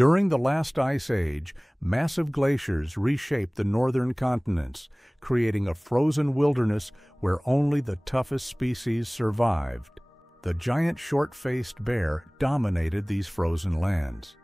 During the last ice age, massive glaciers reshaped the northern continents, creating a frozen wilderness where only the toughest species survived. The giant short-faced bear dominated these frozen lands.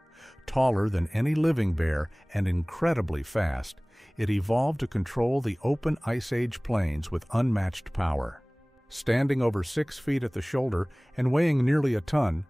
Taller than any living bear and incredibly fast, it evolved to control the open Ice Age plains with unmatched power. Standing over six feet at the shoulder and weighing nearly a ton,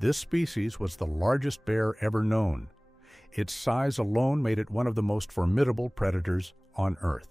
this species was the largest bear ever known. Its size alone made it one of the most formidable predators on Earth.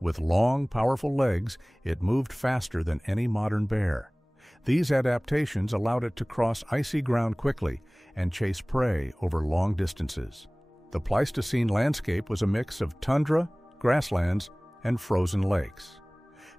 With long, powerful legs, it moved faster than any modern bear. These adaptations allowed it to cross icy ground quickly and chase prey over long distances. The Pleistocene landscape was a mix of tundra, grasslands, and frozen lakes.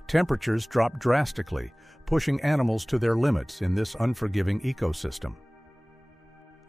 Temperatures dropped drastically, pushing animals to their limits in this unforgiving ecosystem.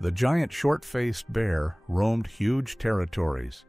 The giant short-faced bear roamed huge territories.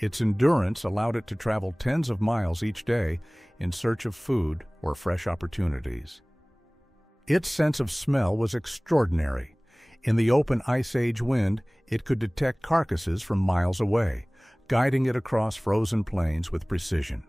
Its endurance allowed it to travel tens of miles each day in search of food or fresh opportunities. Its sense of smell was extraordinary. In the open Ice Age wind, it could detect carcasses from miles away, guiding it across frozen plains with precision.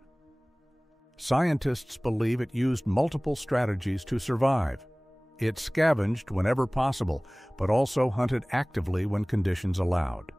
Scientists believe it used multiple strategies to survive. It scavenged whenever possible, but also hunted actively when conditions allowed.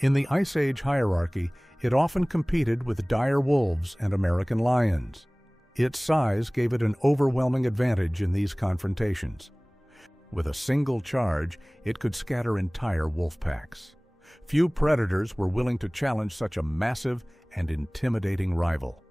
In the Ice Age hierarchy, it often competed with dire wolves and American lions. Its size gave it an overwhelming advantage in these confrontations. With a single charge, it could scatter entire wolf packs. Few predators were willing to challenge such a massive and intimidating rival.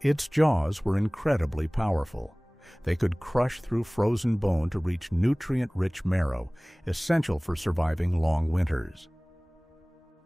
Its jaws were incredibly powerful. They could crush through frozen bone to reach nutrient-rich marrow, essential for surviving long winters.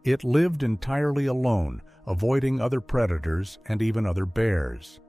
It lived entirely alone, avoiding other predators and even other bears.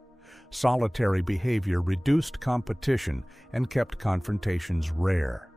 Solitary behavior reduced competition and kept confrontations rare.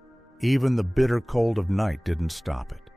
Even the bitter cold of night didn't stop it.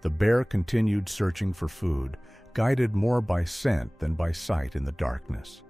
The bear continued searching for food, guided more by scent than by sight in the darkness.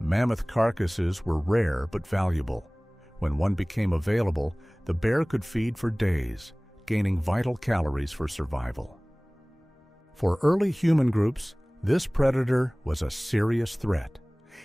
Mammoth carcasses were rare but valuable. When one became available, the bear could feed for days, gaining vital calories for survival. For early human groups, this predator was a serious threat.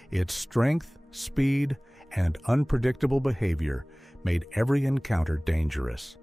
Its strength, speed, and unpredictable behavior made every encounter dangerous.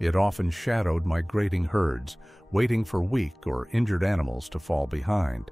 It often shadowed migrating herds, waiting for weak or injured animals to fall behind.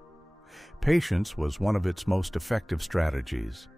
Patience was one of its most effective strategies.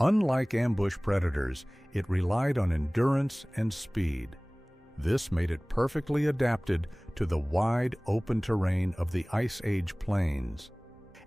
Unlike ambush predators, it relied on endurance and speed. This made it perfectly adapted to the wide, open terrain of the Ice Age plains.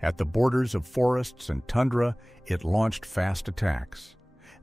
At the borders of forests and tundra, it launched fast attacks.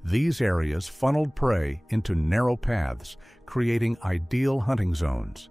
These areas funneled prey into narrow paths, creating ideal hunting zones.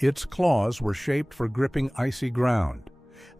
Its claws were shaped for gripping icy ground.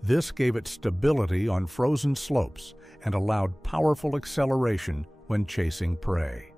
This gave it stability on frozen slopes and allowed powerful acceleration when chasing prey.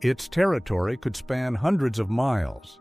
Its territory could span hundreds of miles.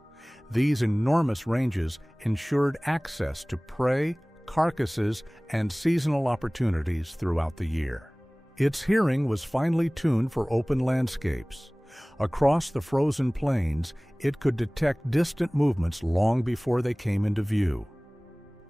These enormous ranges ensured access to prey, carcasses, and seasonal opportunities throughout the year. Its hearing was finely tuned for open landscapes. Across the frozen plains, it could detect distant movements long before they came into view.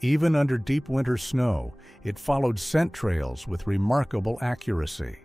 Even under deep winter snow, it followed scent trails with remarkable accuracy.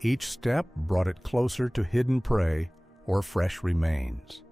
Each step brought it closer to hidden prey or fresh remains.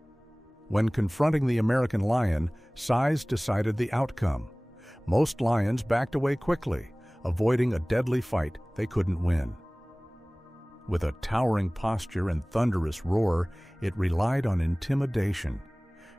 When confronting the American lion, size decided the outcome. Most lions backed away quickly, avoiding a deadly fight they couldn't win. With a towering posture and thunderous roar, it relied on intimidation.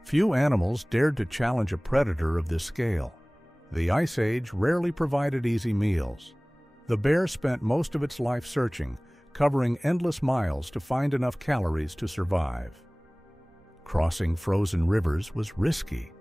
Few animals dared to challenge a predator of this scale. The Ice Age rarely provided easy meals. The bear spent most of its life searching, covering endless miles to find enough calories to survive. Crossing frozen rivers was risky.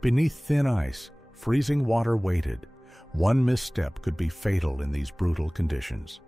Beneath thin ice, freezing water waited. One misstep could be fatal in these brutal conditions.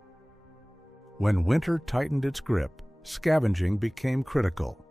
When winter tightened its grip, scavenging became critical.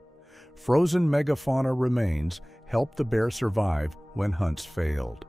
Frozen megafauna remains helped the bear survive when hunts failed.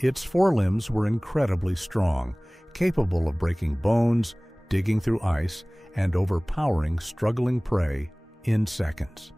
Its forelimbs were incredibly strong, capable of breaking bones, digging through ice, and overpowering struggling prey in seconds.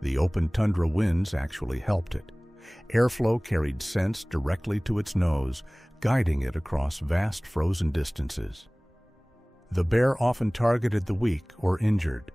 The open tundra winds actually helped it. Airflow carried scents directly to its nose, guiding it across vast frozen distances. The bear often targeted the weak or injured.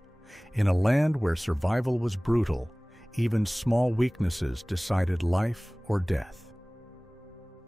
In a land where survival was brutal, even small weaknesses decided life or death.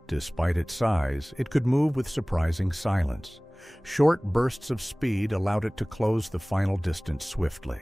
Despite its size, it could move with surprising silence. Short bursts of speed allowed it to close the final distance swiftly.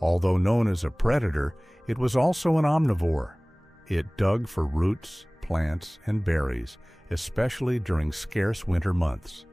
Although known as a predator, it was also an omnivore. It dug for roots, plants, and berries, especially during scarce winter months.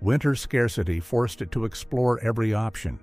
Winter scarcity forced it to explore every option.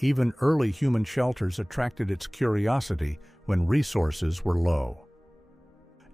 Even early human shelters attracted its curiosity when resources were low.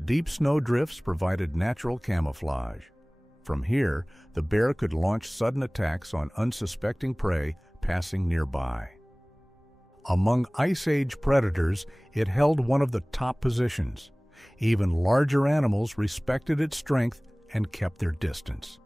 Deep snow drifts provided natural camouflage. From here, the bear could launch sudden attacks on unsuspecting prey passing nearby. Among Ice Age predators, it held one of the top positions. Even larger animals respected its strength and kept their distance.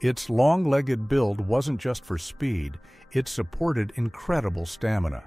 Its long-legged build wasn't just for speed, it supported incredible stamina.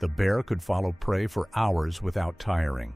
The bear could follow prey for hours without tiring.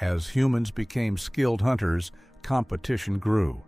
As humans became skilled hunters, competition grew.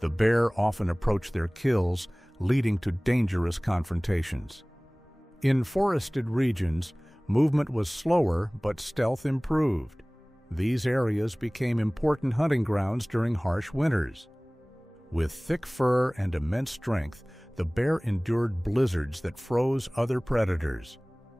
The bear often approached their kills, leading to dangerous confrontations. In forested regions, movement was slower, but stealth improved. These areas became important hunting grounds during harsh winters. With thick fur and immense strength, the bear endured blizzards that froze other predators.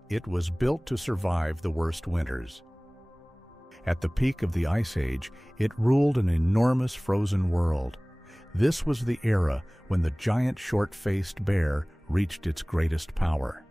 It was built to survive the worst winters. At the peak of the Ice Age, it ruled an enormous frozen world. This was the era when the giant short-faced bear reached its greatest power.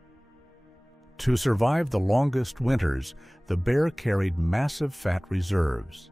To survive the longest winters, the bear carried massive fat reserves.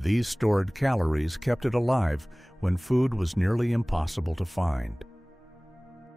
These stored calories kept it alive when food was nearly impossible to find.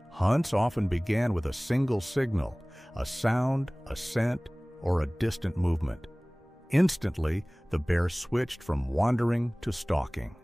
Hunts often began with a single signal, a sound, a scent, or a distant movement. Instantly, the bear switched from wandering to stalking.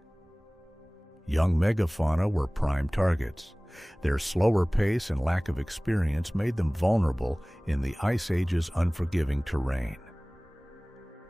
Young megafauna were prime targets. Their slower pace and lack of experience made them vulnerable in the Ice Age's unforgiving terrain.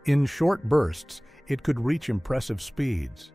In short bursts, it could reach impressive speeds.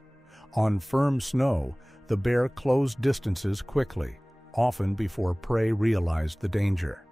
On firm snow, the bear closed distances quickly, often before prey realized the danger.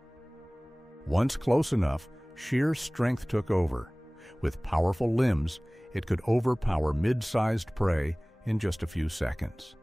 Once close enough, sheer strength took over. With powerful limbs, it could overpower mid-sized prey in just a few seconds.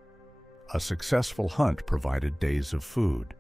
A successful hunt provided days of food.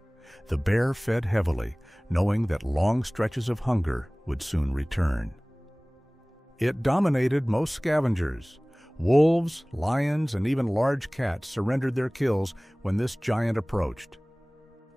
The bear fed heavily, knowing that long stretches of hunger would soon return. It dominated most scavengers. Wolves, lions, and even large cats surrendered their kills when this giant approached.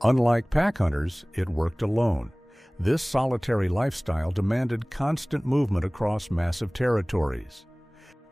Unlike pack hunters, it worked alone. This solitary lifestyle demanded constant movement across massive territories.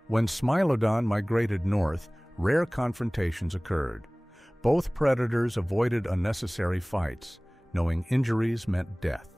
When Smilodon migrated north, rare confrontations occurred. Both predators avoided unnecessary fights, knowing injuries meant death.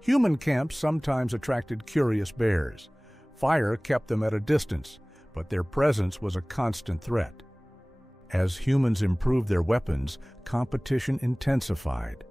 Human camps sometimes attracted curious bears. Fire kept them at a distance, but their presence was a constant threat. As humans improved their weapons, competition intensified.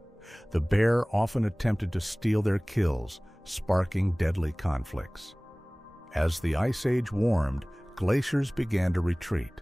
The bear often attempted to steal their kills, sparking deadly conflicts. As the Ice Age warmed, glaciers began to retreat.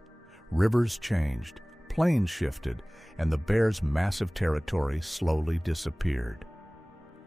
Rivers changed, plains shifted, and the bear's massive territory slowly disappeared.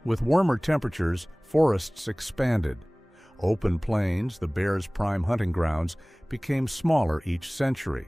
With warmer temperatures, forests expanded, Open plains, the bear's prime hunting grounds, became smaller each century.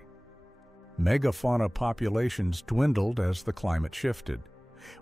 Megafauna populations dwindled as the climate shifted.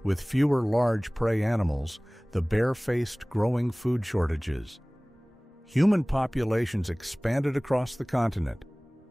With fewer large prey animals, the bear faced growing food shortages. Human populations expanded across the continent.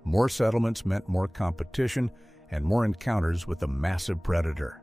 More settlements meant more competition and more encounters with the massive predator.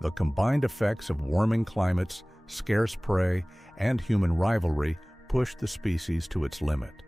The combined effects of warming climates, scarce prey, and human rivalry pushed the species to its limit.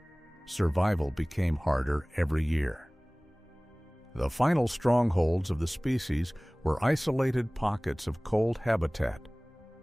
Survival became harder every year. The final strongholds of the species were isolated pockets of cold habitat,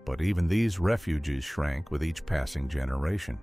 but even these refuges shrank with each passing generation.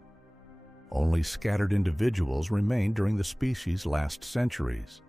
Only scattered individuals remained during the species' last centuries.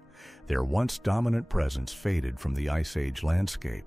Their once dominant presence faded from the Ice Age landscape.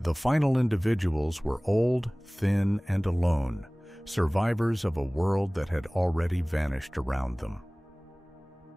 The final individuals were old, thin, and alone, survivors of a world that had already vanished around them.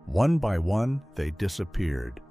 One by one, they disappeared.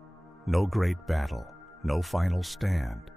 No great battle, no final stand.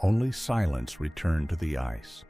Only silence returned to the ice.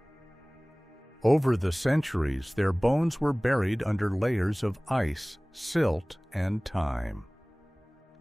Over the centuries, their bones were buried under layers of ice, silt, and time.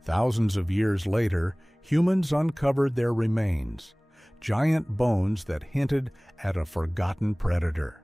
Thousands of years later, humans uncovered their remains, giant bones that hinted at a forgotten predator.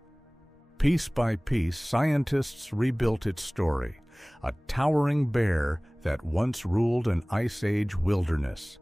Piece by piece, scientists rebuilt its story, a towering bear that once ruled an Ice Age wilderness.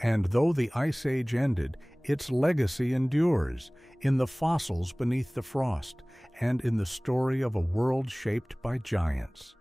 And though the Ice Age ended, its legacy endures in the fossils beneath the frost and in the story of a world shaped by giants.